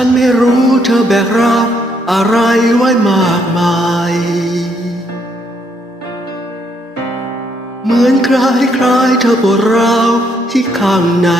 ฉันไม่รู้เธอแบกรับอะไรไว้มากมาย เหมือนคล้ายคล้ายๆเธอปวดร้าวที่ข้างใน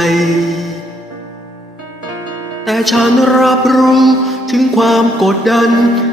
แต่ฉันรับรู้ถึงความกดดัน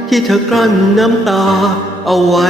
ที่เธอกลั้นน้ำตาเอาไว้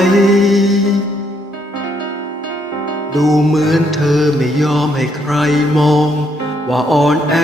ดูเหมือนเธอไม่ยอมให้ใครมองว่าอ่อนแอ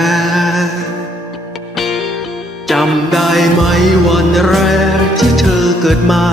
ำได้ไหมวันแรกที่เธอเกิดมา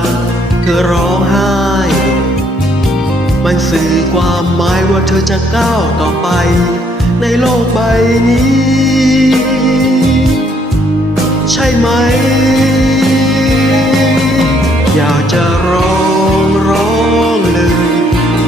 เธอร้องไห้ มันสื่อความหมายว่าเธอจะก้าวต่อไป ในโลกใบนี้ ใช่ไหม อยากจะร้องร้องเลย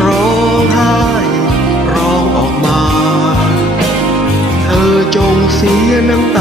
ร้องไห้ ร้องออกมา เธอจงเสียน้ำตา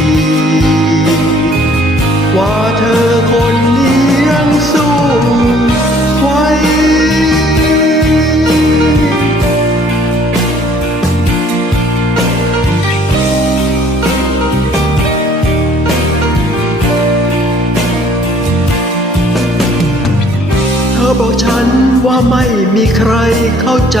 อบอกฉันว่าไม่มีใครเข้าใจ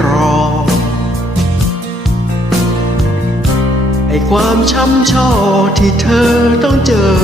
หรอกไอความช้ำชอที่เธอต้องเจอ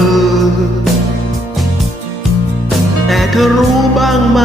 แต่เธอรู้บ้างไหม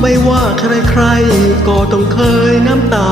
ไม่ว่าใครๆ ก็ต้องเคยน้ำตา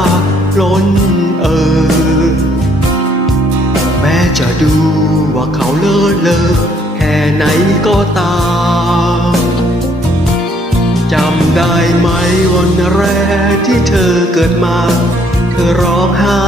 ล้นเออ แม้จะดูว่าเขาเลิศเลอแค่ไหนก็ตาม จำได้ไหมวันแรกที่เธอเกิดมา เธอร้องไห้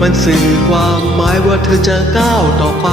มันสื่อความหมายว่าเธอจะก้าวต่อไป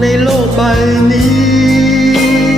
ในโลกใบนี้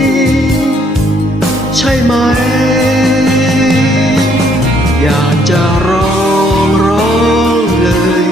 ใช่ไหม อยากจะร้องร้องเลย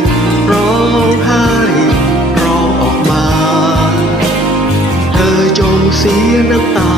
ร้องไห้ ร้องออกมา เธอจงเสียน้ำตา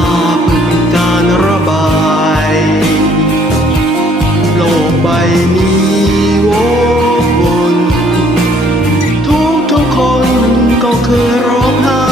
ใบนี้โวกวนทุกทุกคนก็เคยร้องไห้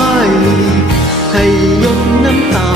ให้ยดน้ำตา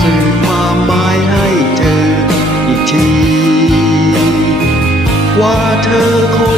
สื่อความหมายให้เธออีกที ว่าเธอคน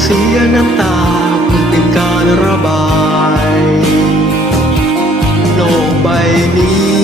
เสียน้ำตาเพื่อเป็นการระบาย โลกใบนี้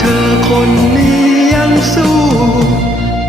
เธอคนนี้ยังสู้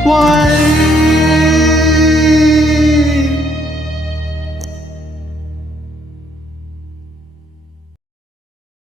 ไว